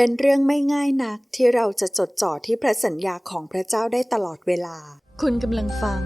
เป็นเรื่องไม่ง่ายนักที่เราจะจดจ่อที่พระสัญญาของพระเจ้าได้ตลอดเวลา คุณกำลังฟัง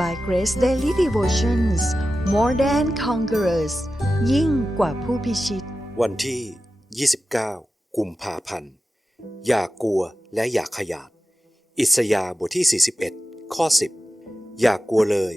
By Grace Daily Devotions More Than Conquerors ยิ่งกว่าผู้พิชิต วันที่ 29 กุมภาพันธ์ อย่ากกลัวและอย่าขยาด อิสยาห์บทที่ 41 ข้อ 10 อย่ากกลัวเลย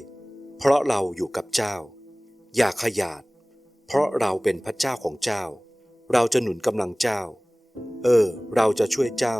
เพราะเราอยู่กับเจ้า อย่าขยาด เพราะเราเป็นพระเจ้าของเจ้า เราจะหนุนกำลังเจ้า เออ เราจะช่วยเจ้า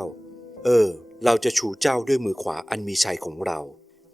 เออ เราจะชูเจ้าด้วยมือขวาอันมีชัยของเรา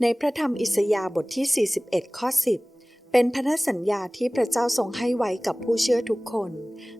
ในพระธรรมอิสยาห์บทที่ 41 ข้อ 10 เป็นพันธสัญญาที่พระเจ้าทรงให้ไว้กับผู้เชื่อทุกคน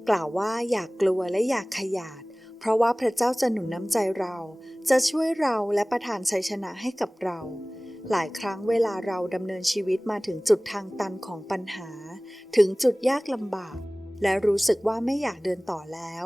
กล่าวว่าอย่ากกลัวและอย่าขยาด เพราะว่าพระเจ้าจะหนุนน้ำใจเรา จะช่วยเราและประทานชัยชนะให้กับเรา หลายครั้งเวลาเราดำเนินชีวิตมาถึงจุดทางตันของปัญหา ถึงจุดยากลำบากและรู้สึกว่าไม่อยากเดินต่อแล้ว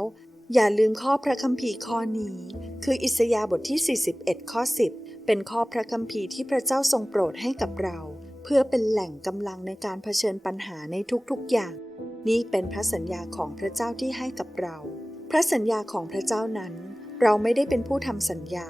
อย่าลืมข้อพระคัมภีร์ข้อนี้ คืออิสยาบทที่ 41 ข้อ 10 เป็นข้อพระคัมภีร์ที่พระเจ้าทรงโปรดให้กับเรา เพื่อเป็นแหล่งกำลังในการเผชิญปัญหาในทุกๆอย่าง นี่เป็นพระสัญญาของพระเจ้าที่ให้กับเรา พระสัญญาของพระเจ้านั้น เราไม่ได้เป็นผู้ทำสัญญา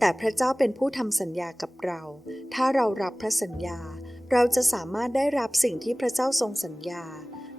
แต่พระเจ้าเป็นผู้ทำสัญญากับเรา ถ้าเรารับพระสัญญา เราจะสามารถได้รับสิ่งที่พระเจ้าทรงสัญญา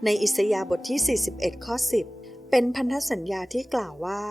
ในอิสยาบทที่ 41 ข้อ 10 เป็นพันธสัญญาที่กล่าวว่า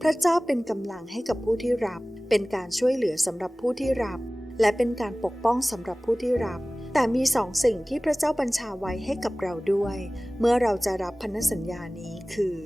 พระเจ้าเป็นกำลังให้กับผู้ที่รับ เป็นการช่วยเหลือสำหรับผู้ที่รับ และเป็นการปกป้องสำหรับผู้ที่รับ แต่มีสองสิ่งที่พระเจ้าบัญชาไว้ให้กับเราด้วย เมื่อเราจะรับพันธสัญญานี้คือ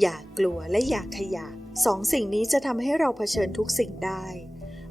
อย่ากลัวและอย่าขยาดสองสิ่งนี้จะทำให้เราเผชิญทุกสิ่งได้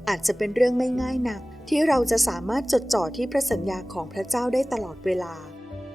อาจจะเป็นเรื่องไม่ง่ายนัก ที่เราจะสามารถจดจ่อที่พระสัญญาของพระเจ้าได้ตลอดเวลา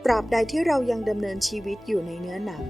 ตราบใดที่เรายังดำเนินชีวิตอยู่ในเนื้อหนัง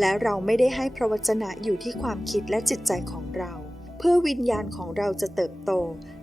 และเราไม่ได้ให้พระวจนะอยู่ที่ความคิดและจิตใจของเรา เพื่อวิญญาณของเราจะเติบโต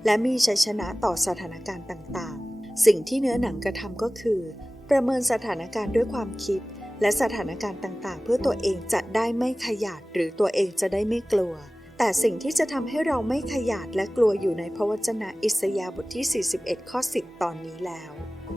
และมีชัยชนะต่อสถานการณ์ต่างๆ สิ่งที่เนื้อหนังกระทำก็คือ ประเมินสถานการณ์ด้วยความคิด และสถานการณ์ต่างๆ เพื่อตัวเองจะได้ไม่ขยาดหรือตัวเองจะได้ไม่กลัว แต่สิ่งที่จะทำให้เราไม่ขยาดและกลัวอยู่ในพระวจนะอิสยาห์บทที่ 41 ข้อ 10 ตอนนี้แล้ว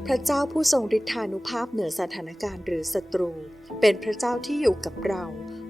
พระเจ้าผู้ทรงฤทธานุภาพเหนือสถานการณ์หรือศัตรู เป็นพระเจ้าที่อยู่กับเรา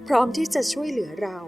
พร้อมที่จะช่วยเหลือเรา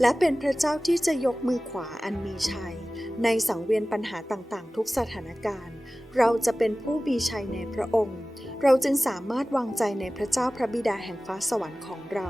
และเป็นพระเจ้าที่จะยกมือขวาอันมีชัย ในสังเวียนปัญหาต่างๆ ทุกสถานการณ์ เราจะเป็นผู้มีชัยในพระองค์ เราจึงสามารถวางใจในพระเจ้าพระบิดาแห่งฟ้าสวรรค์ของเรา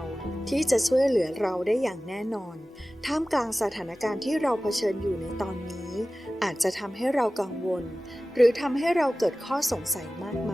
ที่จะช่วยเหลือเราได้อย่างแน่นอน ท่ามกลางสถานการณ์ที่เราเผชิญอยู่ในตอนนี้ อาจจะทำให้เรากังวล หรือทำให้เราเกิดข้อสงสัยมากมาย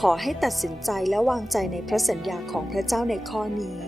ขอให้ตัดสินใจและวางใจในพระสัญญาของพระเจ้าในข้อนี้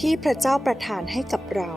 ที่พระเจ้าประทานให้กับเรา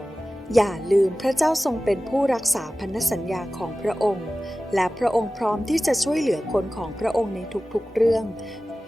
อย่าลืมพระเจ้าทรงเป็นผู้รักษาพันธสัญญาของพระองค์ และพระองค์พร้อมที่จะช่วยเหลือคนของพระองค์ในทุกๆเรื่อง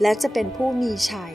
และจะเป็นผู้มีชัย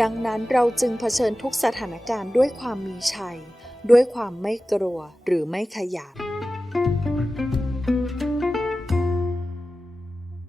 ดังนั้นเราจึงเผชิญทุกสถานการณ์ด้วยความมีชัย ด้วยความไม่กลัวหรือไม่ขยาด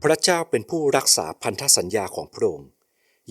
ระเจ้าเป็นผู้รักษาพันธสัญญาของพระองค์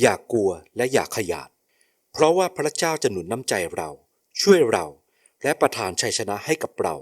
อย่ากกลัวและอย่าขยาด เพราะว่าพระเจ้าจะหนุนน้ำใจเรา ช่วยเรา และประทานชัยชนะให้กับเรา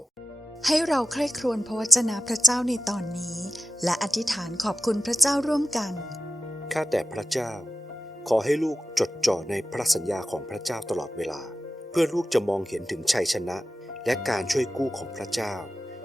ให้เราใคร่ครวญพระวจนะพระเจ้าในตอนนี้ และอธิษฐานขอบคุณพระเจ้าร่วมกัน ข้าแต่พระเจ้า ขอให้ลูกจดจ่อในพระสัญญาของพระเจ้าตลอดเวลา เพื่อลูกจะมองเห็นถึงชัยชนะ และการช่วยกู้ของพระเจ้า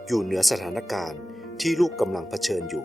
อยู่เหนือสถานการณ์ที่ลูกกำลังเผชิญอยู่